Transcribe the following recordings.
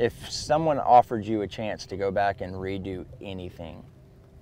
If someone offered you a chance to go back and redo anything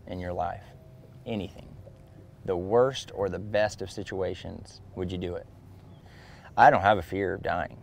in your life, anything, the worst or the best of situations, would you do it? I don't have a fear of dying.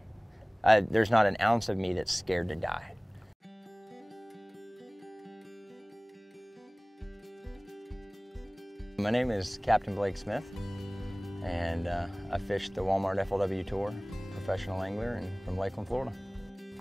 I, there's not an ounce of me that's scared to die. My name is Captain Blake Smith, and uh, I fished the Walmart FLW Tour, professional angler, and from Lakeland, Florida.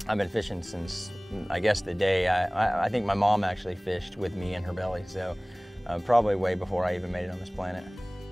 I've been fishing since, I guess, the day I, I, I think my mom actually fished with me in her belly, so uh, probably way before I even made it on this planet.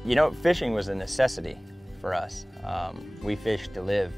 You know, fishing was a necessity for us. Um, we fished to live,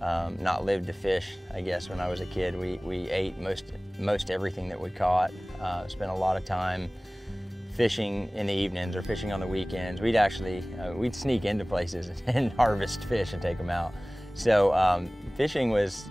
um, not live to fish, I guess, when I was a kid. We, we ate most, most everything that we caught, uh, spent a lot of time fishing in the evenings or fishing on the weekends. We'd actually, uh, we'd sneak into places and harvest fish and take them out. So um, fishing was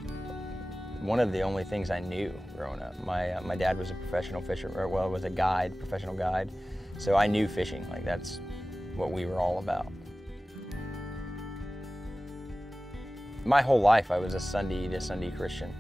one of the only things I knew growing up. My, uh, my dad was a professional fisher, or well, was a guide, professional guide. So I knew fishing, like that's what we were all about. My whole life I was a Sunday to Sunday Christian.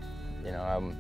You know, um,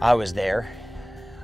I was there.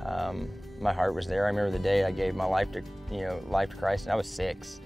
Um, my heart was there. I remember the day I gave my life to, you know, life to Christ, and I was six.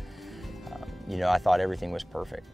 Um, you know, I thought everything was perfect.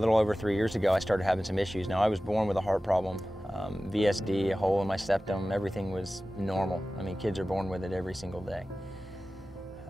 A little over three years ago, I started having some issues. Now, I was born with a heart problem, um, VSD, a hole in my septum, everything was normal. I mean, kids are born with it every single day.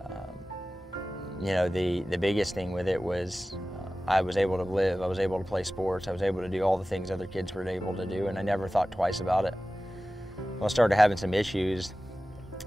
Um, you know, the, the biggest thing with it was uh, I was able to live, I was able to play sports, I was able to do all the things other kids were able to do, and I never thought twice about it. Well, I started having some issues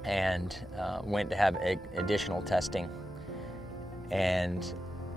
and uh, went to have additional testing. And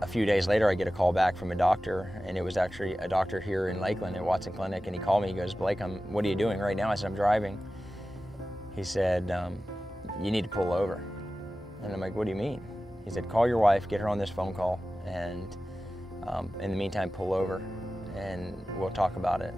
a few days later, I get a call back from a doctor, and it was actually a doctor here in Lakeland at Watson Clinic, and he called me. He goes, "Blake, I'm, what are you doing right now?" I said, "I'm driving." He said, um, "You need to pull over." And I'm like, "What do you mean?" He said, "Call your wife, get her on this phone call, and um, in the meantime, pull over, and we'll talk about it."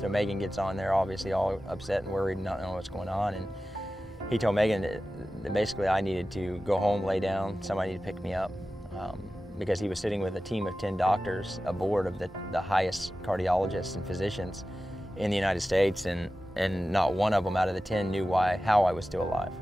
So Megan gets on there, obviously all upset and worried, not knowing what's going on. And he told Megan that basically I needed to go home, lay down, somebody to pick me up. Um, because he was sitting with a team of 10 doctors, a board of the, the highest cardiologists and physicians in the United States, and, and not one of them out of the 10 knew why, how I was still alive.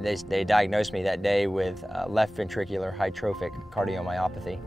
They, they diagnosed me that day with uh, left ventricular hypertrophic cardiomyopathy,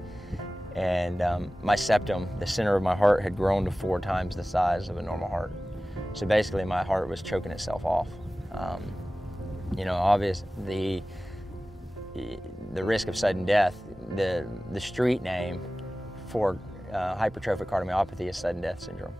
and um, my septum, the center of my heart, had grown to four times the size of a normal heart. So basically, my heart was choking itself off. Um, you know, obvious the the risk of sudden death. The the street name for uh, hypertrophic cardiomyopathy is sudden death syndrome.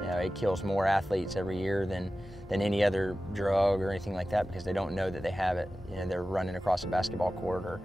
You know, it kills more athletes every year than than any other drug or anything like that because they don't know that they have it. You know, they're running across a basketball court or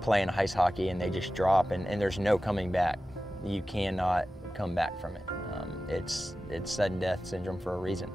playing ice hockey and they just drop and, and there's no coming back. You cannot come back from it. Um, it's, it's sudden death syndrome for a reason.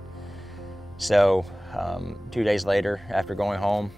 So um, two days later, after going home,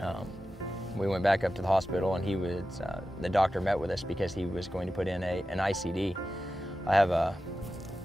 um, we went back up to the hospital and he was, uh, the doctor met with us because he was going to put in a, an ICD. I have a,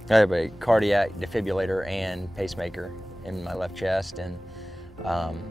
I have a cardiac defibrillator and pacemaker in my left chest and um,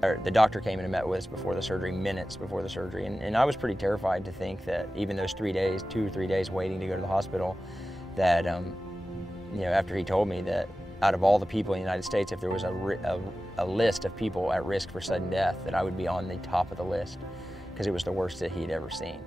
the doctor came in and met with us before the surgery, minutes before the surgery, and, and, I was pretty terrified to think that even those three days, two or three days waiting to go to the hospital, that, um, you know, after he told me that out of all the people in the United States, if there was a, a, a list of people at risk for sudden death, that I would be on the top of the list because it was the worst that he'd ever seen.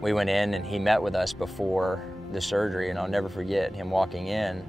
We went in and he met with us before the surgery, and I'll never forget him walking in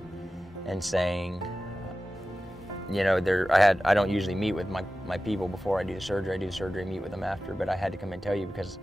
and saying, you know, there I had I don't usually meet with my, my people before I do the surgery. I do the surgery, meet with them after, but I had to come and tell you because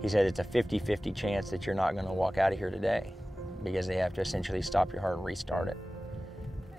he said it's a 50-50 chance that you're not going to walk out of here today because they have to essentially stop your heart and restart it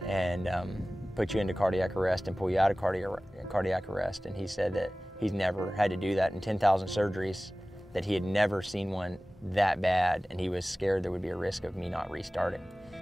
and um, put you into cardiac arrest and pull you out of cardiac, cardiac arrest. And he said that he's never had to do that in 10,000 surgeries, that he had never seen one that bad, and he was scared there would be a risk of me not restarting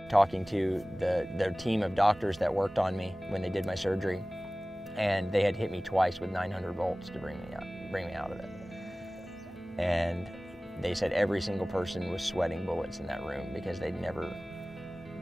talking to the, their team of doctors that worked on me when they did my surgery, and they had hit me twice with 900 volts to bring me out, bring me out of it. And they said every single person was sweating bullets in that room because they'd never,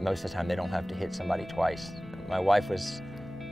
most of the time they don't have to hit somebody twice. My wife was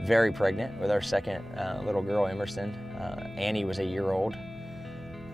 very pregnant with our second uh, little girl, Emerson. Uh, Annie was a year old,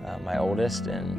uh, my oldest, and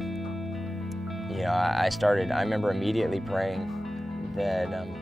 you know, I, I started, I remember immediately praying that, um,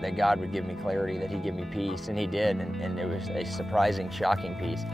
that God would give me clarity, that He'd give me peace, and He did, and, and it was a surprising, shocking peace.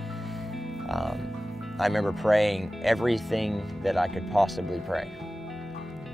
Um, I remember praying everything that I could possibly pray.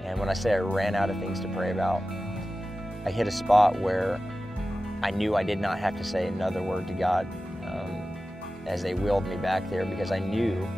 And when I say I ran out of things to pray about, I hit a spot where I knew I did not have to say another word to God um, as they wheeled me back there because I knew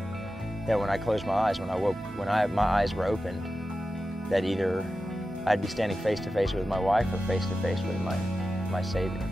that when I closed my eyes, when I woke, when I, my eyes were opened, that either I'd be standing face to face with my wife or face to face with my, my Savior.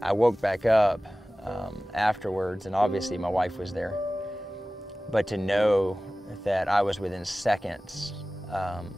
I woke back up um, afterwards, and obviously my wife was there. But to know that I was within seconds um,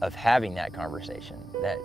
of having that conversation, that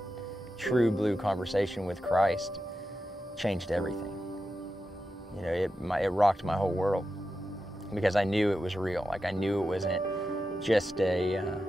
true blue conversation with Christ, changed everything. You know, it, my, it rocked my whole world because I knew it was real. Like I knew it wasn't just a uh,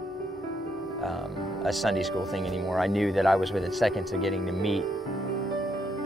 um, a Sunday school thing anymore. I knew that I was within seconds of getting to meet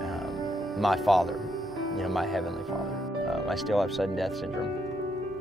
um, my Father, you know, my heavenly Father. Um, I still have sudden death syndrome,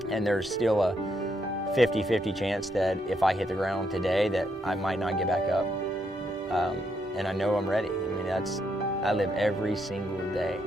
and there's still a 50-50 chance that if I hit the ground today, that I might not get back up. Um, and I know I'm ready. I mean, that's I live every single day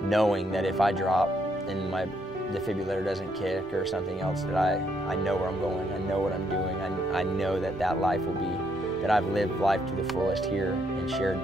knowing that if I drop and my defibrillator doesn't kick or something else that I, I know where I'm going, I know what I'm doing, I, I know that that life will be, that I've lived life to the fullest here and shared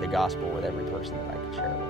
the gospel with every person that I could share it with.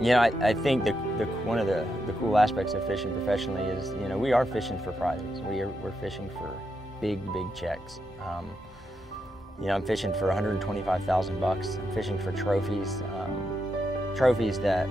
You know, I, I think the, the, one of the, the cool aspects of fishing professionally is, you know, we are fishing for prizes. We are, we're fishing for big, big checks. Um, you know, I'm fishing for 125,000 bucks. I'm fishing for trophies, um, trophies that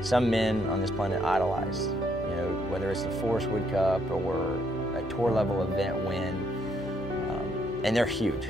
some men on this planet idolize You know, whether it's the Forrest Wood Cup or a tour level event win. Um, and they're huge.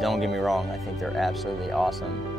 Don't get me wrong, I think they're absolutely awesome.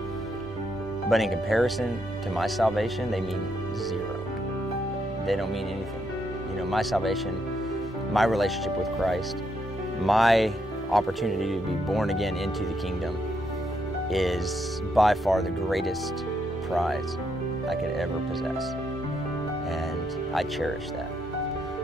But in comparison to my salvation, they mean zero. They don't mean anything. You know, my salvation, my relationship with Christ, my opportunity to be born again into the kingdom is by far the greatest prize I could ever possess and I cherish that.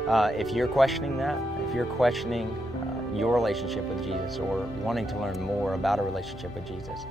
Uh, if you're questioning that, if you're questioning uh, your relationship with Jesus or wanting to learn more about a relationship with Jesus,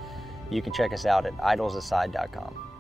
you can check us out at idolsaside.com.